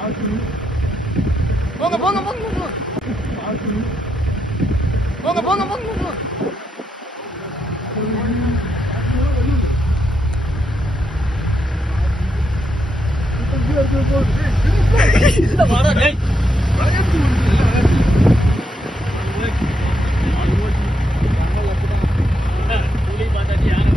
Bana bana bana bana. Bana bana bana bana. Var ya ne? Var ya ne?